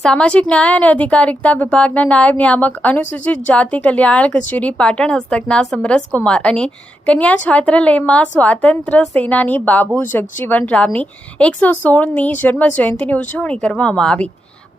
સામાજિક ન્યાય અને અધિકારિતા વિભાગના નાયબ નિયામક અનુસૂચિત જાતિ કલ્યાણ કચેરી પાટણ હસ્તકના સમરસ કુમાર અને કન્યા છાત્રાલયમાં સ્વાતંત્ર્ય સેનાની બાબુ જગજીવન રામની એકસો સોળની જન્મ જયંતિની ઉજવણી કરવામાં આવી.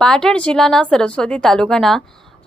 પાટણ જિલ્લાના સરસ્વતી તાલુકાના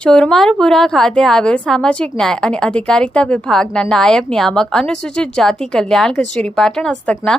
ચોરમારપુરા ખાતે આવેલ સામાજિક ન્યાય અને અધિકારિતા વિભાગના નાયબ નિયામક અનુસૂચિત જાતિ કલ્યાણ કચેરી પાટણ હસ્તકના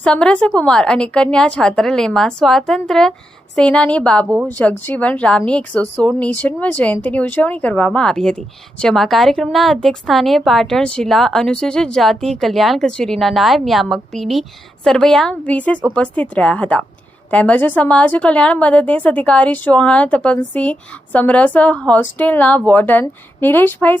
સમરસકુમાર અને કન્યા છાત્રાલયમાં સ્વાતંત્ર્ય સેનાની બાબુ જગજીવન રામની એકસો સોળની જન્મ જયંતિની ઉજવણી કરવામાં આવી હતી, જેમાં કાર્યક્રમના અધ્યક્ષ સ્થાને પાટણ જિલ્લા અનુસૂચિત જાતિ કલ્યાણ કચેરીના નાયબ નિયામક પીડી સરવૈયા વિશેષ ઉપસ્થિત રહ્યા હતા. તેમજ સમાજ કલ્યાણ મદદનીશ અધિકારી ચૌહાણ તપનસિંહ સમરસ હોસ્ટેલના વોર્ડન નિલેશભાઈ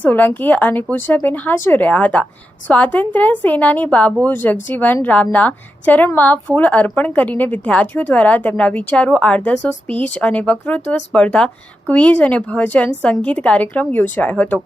સોલંકી અને પૂજાબેન હાજર રહ્યા હતા. સ્વાતંત્ર્ય સેનાની બાબુ જગજીવન રામના ચરણમાં ફૂલ અર્પણ કરીને વિદ્યાર્થીઓ દ્વારા તેમના વિચારો, આદર્શો, સ્પીચ અને વક્તૃત્વ સ્પર્ધા, ક્વિઝ અને ભજન, સંગીત કાર્યક્રમ યોજાયો હતો.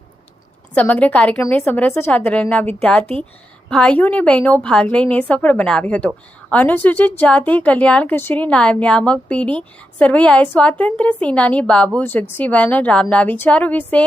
સમગ્ર કાર્યક્રમને સમરસ છાત્રાલયના વિદ્યાર્થી ભાઈઓ અને બહેનો ભાગ લઈને સફળ બનાવ્યો હતો. અનુસૂચિત જાતિ કલ્યાણ કચેરી નાયબ નિયામક પીડી સરવૈયાએ સ્વાતંત્ર્ય સેનાની બાબુ જગજીવન રામના વિચારો વિશે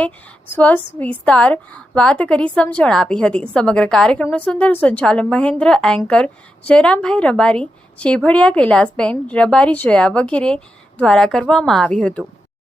સ્વવિસ્તાર વાત કરી સમજણ આપી હતી. સમગ્ર કાર્યક્રમનું સુંદર સંચાલન મહેન્દ્ર એન્કર, જયરામભાઈ રબારી ચેભડિયા કૈલાસબેન, રબારી જયા વગેરે દ્વારા કરવામાં આવ્યું હતું.